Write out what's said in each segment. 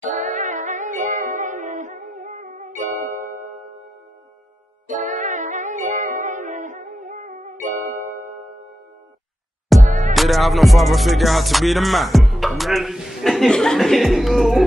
Didn't have no father figure how to be the man.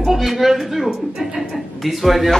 What you ready do? This one, yeah.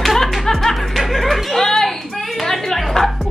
Oi! That's like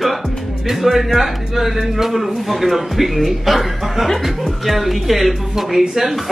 what? This one, yeah. This one, then no one who fucking up picnic. Can't, he can't look for fucking himself.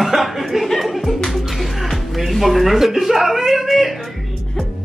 Man, fucking mess the shower, it?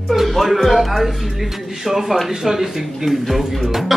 Oh, you know, I used to live in the show for the show used to give me joke, you know.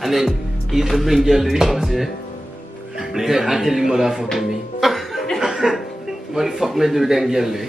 and then he used to bring girl to the house, yeah. Tell, and tell him motherfucking me. what the fuck me do with them girl, eh?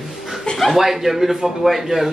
A white girl, me the fucking white girl.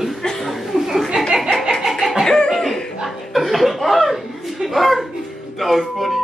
That was funny.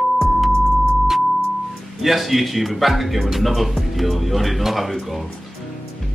Yes, YouTube, we're back again with another video. You already know how it goes.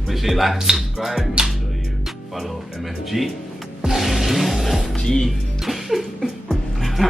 Make sure you like and subscribe. Make sure you follow MFG. G.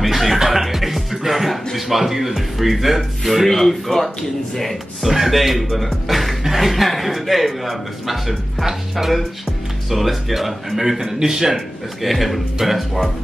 Make sure you follow me on Instagram. Dish Martinez with three Zs. You already know how Free it goes. fucking Z. So today we're gonna today we're gonna have the smash and pass challenge. So let's get a American edition. let's get ahead with the first one.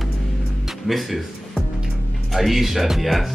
Mrs. Aisha Diaz.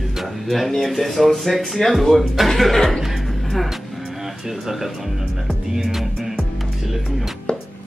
Is that? That name that sounds sexy alone. Ah, she looks like a Latino. Mm. She Latino.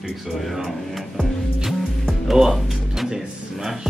think so, Oh, yeah. oh, I'm saying smash.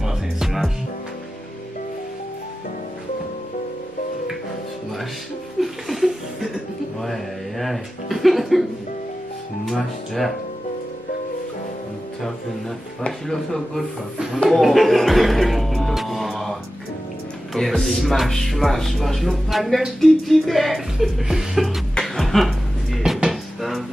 Oh, I'm saying smash. Smash. Why, aye, Smash that. I'm talking that. Why she look so good for? Oh. Yeah, smash, smash, smash. Look at that titty there. I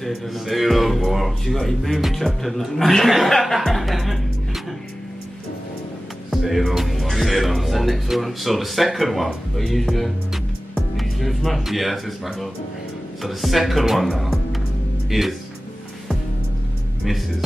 said that. Say it no more. She got your baby trapped in that. Say it no more. Say it no What's the next one? So the second one, But usually, usually smash. yeah, this is my. So the second one now is Mrs.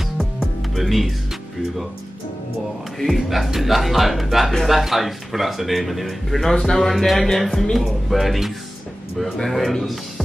Bernice Burgos. What? Who? That's that's how that, that's how you pronounce the name anyway. Pronounce that one there again for me. Bernice. Bur- Bernice.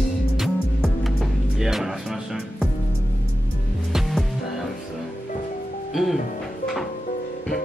Yeah, man, I smash him. Damn, so. Mm.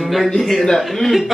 When you hear that, mm.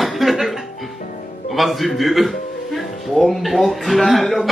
Bombo claro.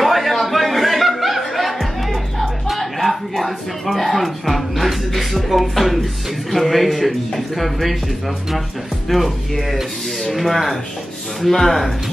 You have to get the circumference, fam. This is the circumference. It's curvaceous. It's curvaceous. I'll smash that still. Yes, smash, smash.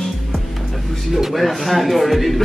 That pussy look well tight already.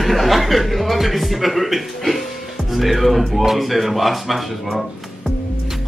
Say no more. Say no more. I smash as well.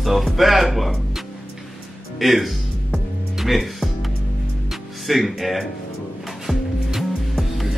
So third one is Miss Sing Air.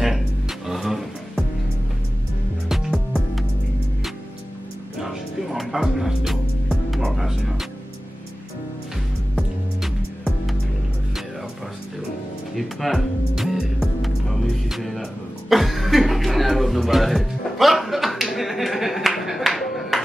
Yeah. Uh huh. No, she keep on passing that still. Keep on passing that. Yeah, I'll pass it. You pat. Yeah. I wish you say that. But And I rub nobody head.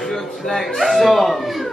Just like so.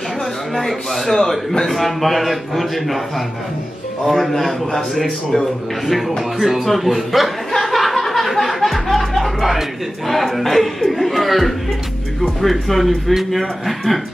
Just like so. I'm by that good enough, fam. Oh, nah, passing still. Little Want crits some on Little crits on your finger.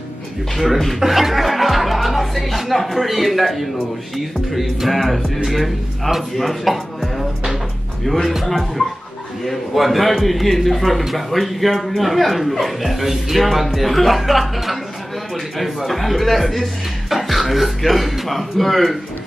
You pretty. I'm not saying she's not pretty in that, you know. She's pretty. Nah, she's good. I'll smash it. You want to smash it? Yeah, but What then? Imagine hitting the front and back. What you got me now? Look at that. yeah, back then. Pull it I in scared. Like this. I scared, fam.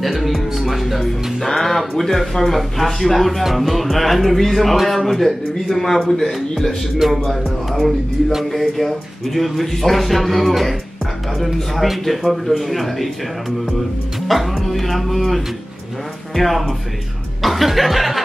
Then them even smash that Nah, wouldn't from a Yes, past you would, that. No lie. And the reason why I would wouldn't, the reason why I wouldn't, and you lot should know by now, I only do long hair, girl. Would you, would you I smash do that long move? hair. I, I don't know. I, they probably don't She know not beat it. I'm a good. I don't know you. I'm a good. Nah, fam. Get out my face, man.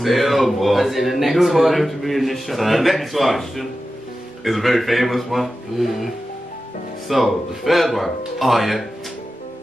Come out the it no more. The You next don't have one. to be in this shot. So the next one. question. It's a very famous one. Mm. So the third one. Oh yeah.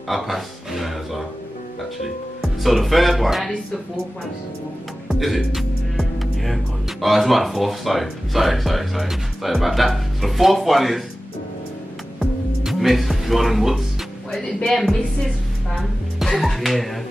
I'll pass on that as well. Actually. So the third one. That is the fourth one. It's the fourth one. Is it? Yeah, God. Oh, it's one fourth. Sorry, sorry, sorry, sorry, sorry about that. So the fourth one is Miss Jordyn Woods. What is it? Bare misses, fam. Yeah.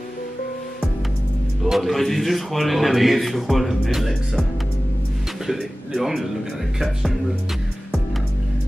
The old Because you ladies. just calling The old them ladies. names to call them. Alexa. Yo, I'm just looking at the caption, bro.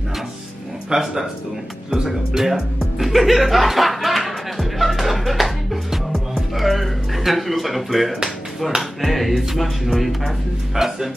Nah, s- well, past that still. Looks like a player. She looks like a player. But yeah, you're smashing all your passes. Passing.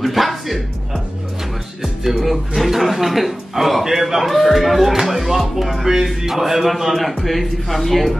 You passing? Smash is still. Bro, crazy. I don't care about crazy. What you want, what crazy, I was whatever, smashing man. that crazy from you.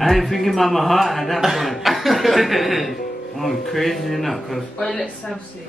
I ain't thinking about my heart at that point. I'm crazy enough because Or let's have see.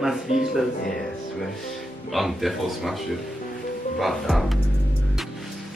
My speechless. Yeah, smash. I'm defo smashing. About that.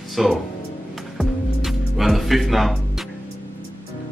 So, we're on the fifth now.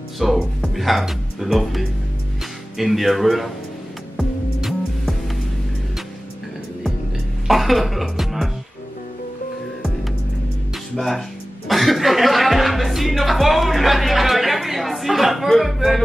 So, we have the lovely India Ruler. Smash. Smash. Haven't seen the phone, man. You haven't even seen the phone, man.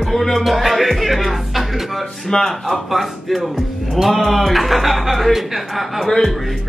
Smash. I'll pass still. wow, you're crazy,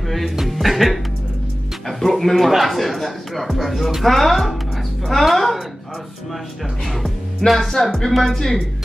crazy. I broke my one. That's it. Huh? Huh? I'll smash that. Nah, sir, big man thing.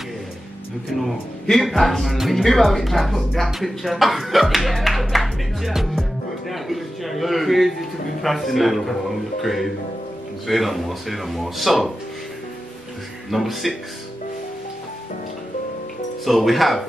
Looking all. He passed. He have it passed. that picture. That picture. You're crazy to be passing that. More, you're crazy. Say no more, say no more. So, number six. So we have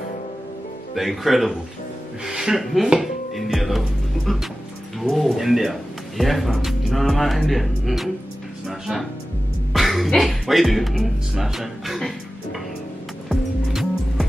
the incredible mm-hmm. India Love. Oh. India. Yeah, fam. You know what I'm India? Smashing. What you doing? smash that.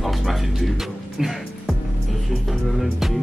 I'm smashing too, bro. Your sisters are like you.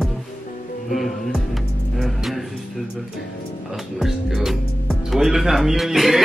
Mm. Yeah, honestly. Yeah, and your sisters, but. I'll smash still. So what are you looking at me when you say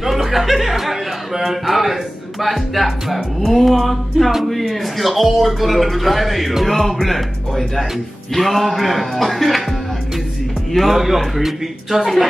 Don't look at me like that, man. I'll smash that, fam. What the weird? This kid's always got on the vagina, you know. Yo, black. Oh, that is. Yo, black. Ah, easy. Yo, Yo, you're black. creepy. Trust me.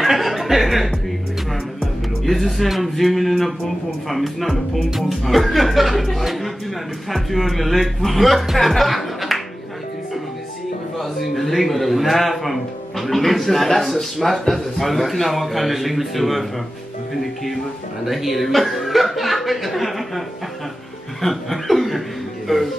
You're just saying I'm zooming in the pom pom fam. It's not the pom pom fam. I'm looking at the tattoo on the leg fam. You can see without The zooming link, in, brother. nah fam. The links Nah, that's a smash. That's a smash. I'm looking at what kind of Yeah, links she there were fam. Look in the keyboard. And I hear the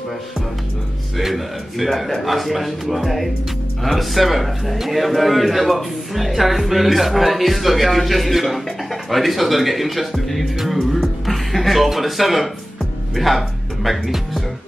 smash, smash, smash. Saying that and You saying that. that? I smash as well. That And the seventh. Yeah, Bro, man. about three times, brother. This, Right this is gonna get interesting. Alright, this one's gonna get interesting. Can you feel a root? So for the seventh, we have the magnificent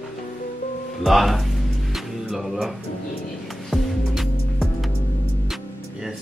Lana. Lola.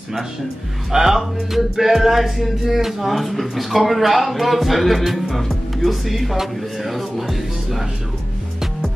Smashing. I have the bare lights in things, man. It's coming round, bro. Tell it in fam. You'll see, fam. You'll see. Yeah, I'll smash it. Slash it.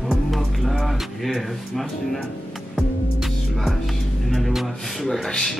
Bumbo clock. Yeah, smashing that. Smash. In the water. Smash.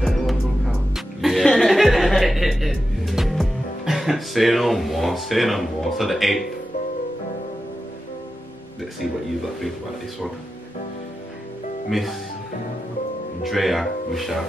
That one from Cal. Yeah. say no more, say no more. So the eighth. Let's see what you lot think about this one. Miss Drea Michelle.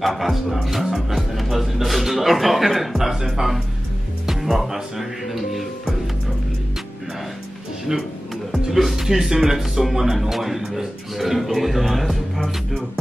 I passed No, I'm passing. I'm passing. That's what I'm passing, fam. Rock passing. Let me look properly. Nah. She look, she looks too similar to someone I know and just keep going with Yeah, her. that's what Paps do.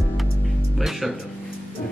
But shut up.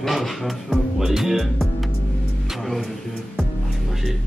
Well, Paps do. What are you doing? Paps do. Smash it.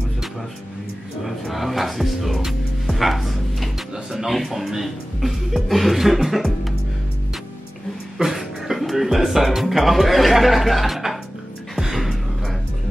What's a pass for me? So that's Nah, pass it still. Pass. That's a no from me. Let Simon count.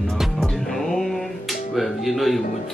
no problem. Well, you know you would.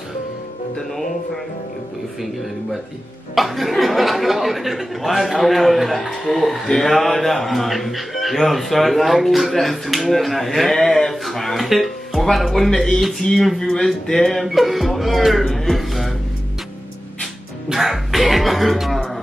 Don't know, fam. You put your finger in the body. man. Yo, sorry I for keep want that listening quote. and that, yeah? Yeah. What about the under 18 viewers there?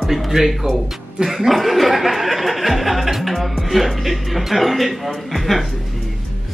Big Draco.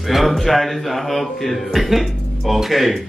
Don't try this at home, kids. Okay.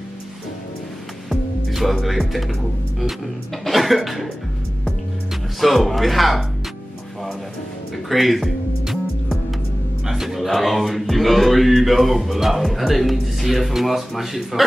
This one's gonna get technical. Mm-mm. so we have My father. the crazy. Massive Mulatto, you know, you know, mulatto. I don't need to see her from us, my shit fam.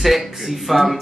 Sexy fam.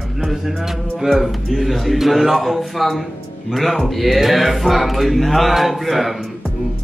I've never seen that. before. Bruv, mulatto fam. Mulatto. Yeah, Yeah, fam. What you fucking hell, mad fam? M-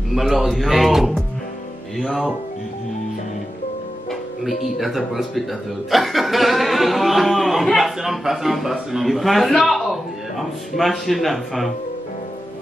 Yo. pain. Yo. Me eat that up and spit that out. I'm passing, I'm passing, I'm passing, I'm You passing. pass it. Yeah. I'm smashing that fam.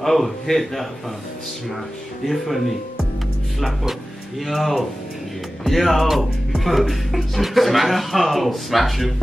Oh, hit that fam. Smash. Differently. Slap up. Yo. Yo. Smash. Yo. Smash you.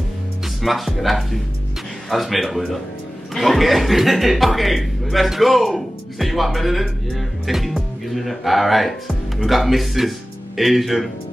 Smash Gaddafi. I just made that word up. Okay. okay, let's go. You say you want melanin? Yeah. Take it. Give me that. Alright. We got Mrs. Asian.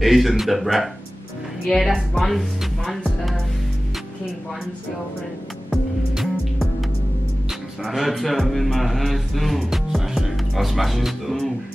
Asian the brat. Yeah, that's Von's, Von's, uh, King Von's girlfriend. Her Smashing. time in my hands soon. Smashing. I'm smashing still. Soon.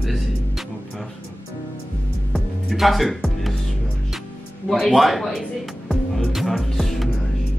Listen. No password. You passing? Yes. What is Why? it? What is it? No password. Smash.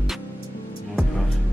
No password.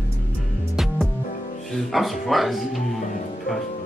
I'm surprised. Mm, password.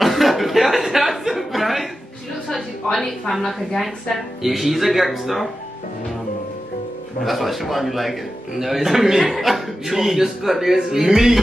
I'm surprised. She looks like she's on it, fam, like a gangster. Yeah, she's a gangster. Oh yeah. That's why she want you like it. No, it's me. Trump just got there, isn't he? Me.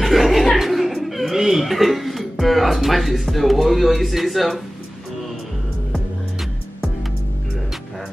Me. I'll smash it still. What you, what you say, Sam? pass.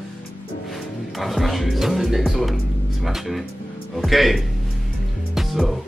I'm smashing it. What's the next one? Smashing it. Okay. So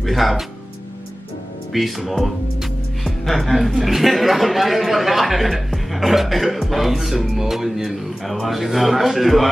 we have B Simone. Need some more, you know. I was. I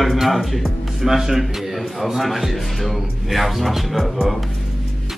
was not. Smashing. Yeah, I'll smash it still. Yeah, I'm smashing that as well.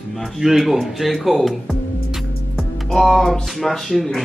Smash. You ain't go. J. Cole. Oh, I'm smashing, you know.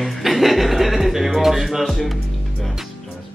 Oh, I'm you smashing. Pass, pass,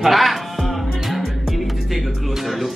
pass. You need to take a closer look.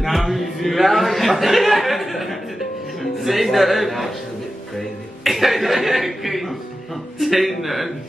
Now you see. Say that. That's a bit crazy. Say that.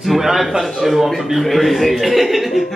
So when I punch you off for being crazy,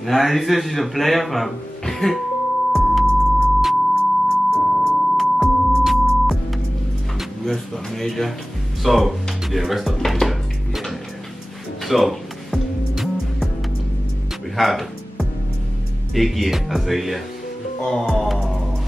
Nah, he said she's a player, fam. Rest up, major. So yeah, rest up major. So we have Iggy Azalea. Oh.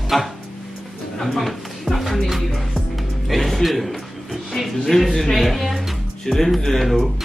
She's not from the US. Shit. She's, She she's lives in there. She lives there though.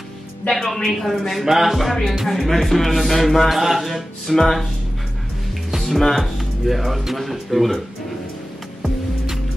That don't make her American. Smash. Carry on, She carry on. makes me an American. Smash. Smash. Smash. Yeah, I'll smash it You still. would've.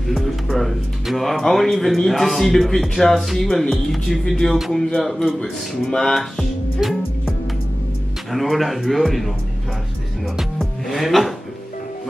Jesus Christ. Yo, I don't even need to see the picture. I'll see when the YouTube video comes out, bro. But smash. I know that's real, you know. Pass. It's not. Yeah,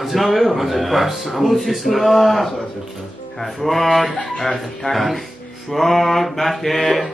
it's not real. Man's a pass. I'm What's it's it not. called? Pass. Fraud. Pass. Pass. Fraud back here.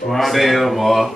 Fraud. Say no more.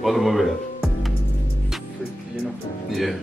what number we at? You know. Yeah.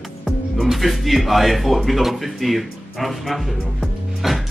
Number 15. Ah, yeah, four, me number 15. I'll smash it though.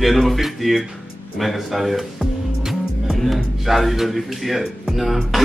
Yeah, number 15. Mega Stallion. Mm. Charlie, you don't need to see it. Nah. I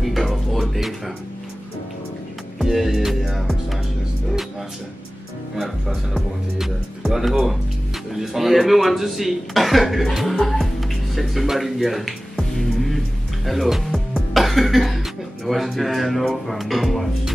beat that up all day, fam. Yeah, yeah, yeah. I'm smashing still. Smashing. I'm gonna have to pass another one to you then. You want to go? You just want Yeah, to me want to see sexy body girl. Mm-hmm. Hello. No, Watch watch that, this. no, fam. Don't watch it.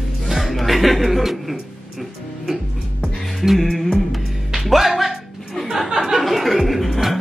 Mhm. Why, what?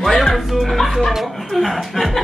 Why you assuming so?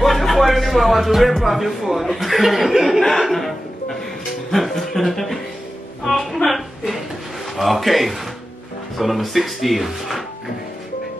What you phone him? I want to rip off your phone. Okay. So number 16.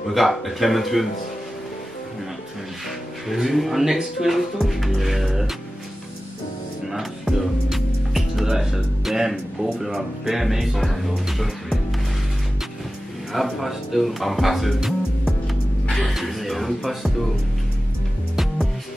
We got the Clermont twins. Our next twins too? Yeah. Smash still. So that's a damn, both of them are bare mason. Trust me. I'll pass too. I'm passing. Yeah, I'm pass too.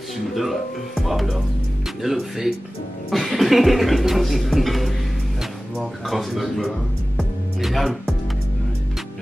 She they look like Barbados. They look fake. Custom, bro. Yeah. They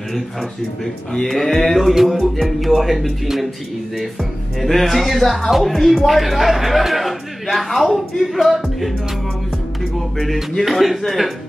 look actually big, fam. Yeah. know you put them your head between them titties there, fam. Yeah. She is a healthy white line, bro. The healthy blood. You know, man, we should pick up better. You know what I'm saying?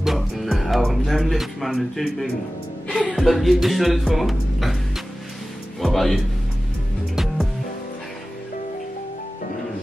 But Nah, them lips, man, they're too big. man. But give the shorty for me. What about you? Mm.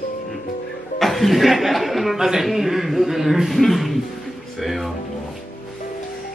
Say um, no more.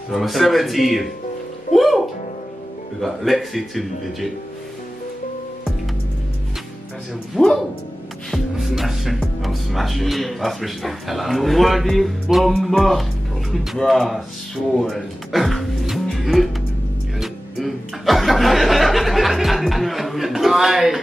So number 17. Woo! We got Lexi to legit. I said, woo. I'm smashing. I'm smashing. That's smashing the hell out of it. Nobody bomba. Bruh, sword. Alright.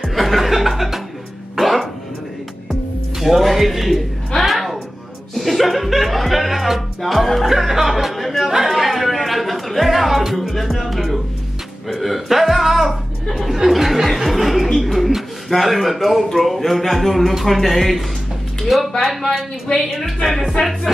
Four eighty. Huh? Wait, uh, That I didn't even know, bro. yo, that don't look underage. You're bad man, you wait in the center.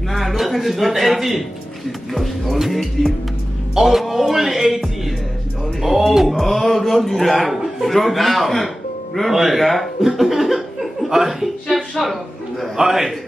Nah, look at the She's not picture. 18. No, she's only 18. Oh, only 18. Yeah, she's only 18. Oh. Oh, don't do that. Oh, don't now. do that. Don't Oi. do that. Alright. Chef, shut up. Alright.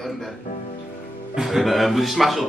And, um, would you smash your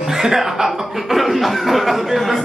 pass?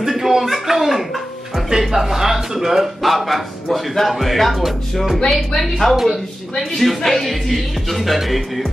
Stick on stone. I take back my answer, bro. Ah, pass. What, She's that, over age. that one, show me. Wait, when did How you old is she? When did She you just turned 18. She just turned 18.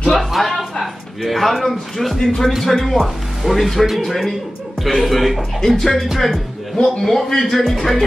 Just I- now. Yeah. How long's just in 2021? Or in 2020? 2020. In 2020? What month in 2020?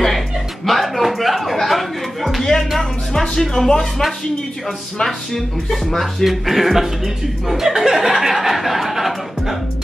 Man, no, bro. I don't give a fuck. Yeah, now I'm smashing. I'm what? Smashing YouTube. I'm smashing. I'm smashing. smashing YouTube.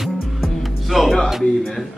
So, You know I mean, man.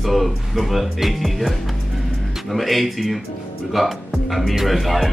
so number 18, yeah? Number 18, we got Amira Dye.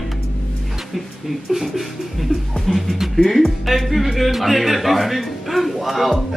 Hey, Amira Dye. Wow. Uh,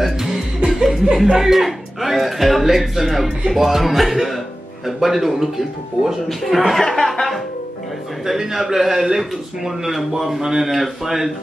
uh, her legs and her bottom and her, her body don't look in proportion. I'm telling you, blood, her legs look smaller than her bottom and then her thighs.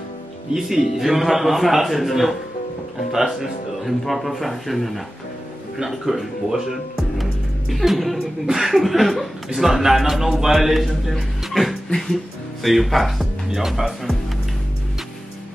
You see, you In know, proper I'm fashion, passing still. I'm passing still. In proper fashion and that. Not the correct proportion. it's not, nah, not no violation thing. So you pass. Yeah, I'm passing.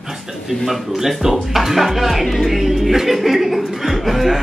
Pass that thing, my bro. Let's go. I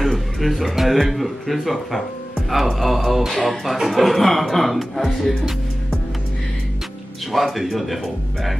look, twist I like look, twist up, pap. I'll, I'll, I'll, I'll pass. I'll, That's it. Shwante, you're devil bag.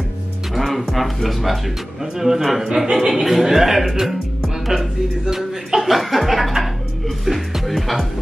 I'm Just faster. smash it, bro. What's it, what's it? Yeah. Man, can see this other video. Oh, you pass it.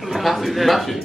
You pass it, smash it.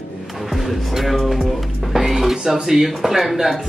Hey, some say you climb that.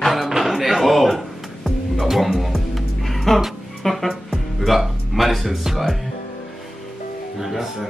climb up back there. Oh, we got one more. We got Madison Sky. Madison.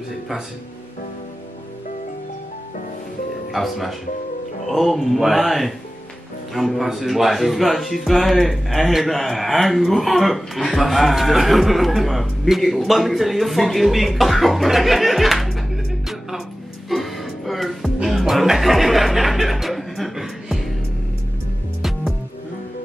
Is it passing? I'm smashing. Oh my. I'm passing. Why? She's got, she's got a head angle. I'm passing. Big it. But me tell you, you're fucking big.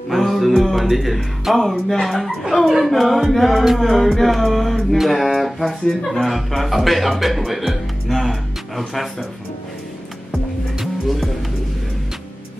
Man, still look on the head. Oh no. Oh no, no, no, no, no. Nah, passing. Nah, pass. I bet, I bet, wait there. Nah, I'll pass that one.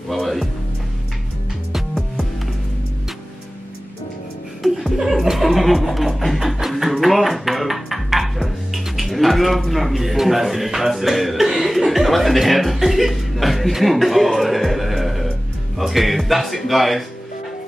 What about you? You're wrong, bro. You love not before. Passing it, passing it. I went in the head. oh, the head, the head. Okay, that's it, guys.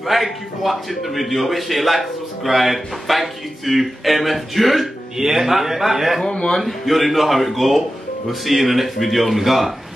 Thank you for watching the video. Make sure you like and subscribe. Thank you to MF Jude. Yeah, Back, yeah, back. yeah. Come on. You already know how it go. We'll see you in the next video. My God. Didn't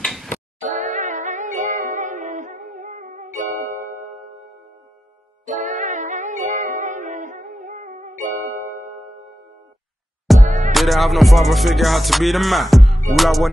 have no father figure out to be the man. All I want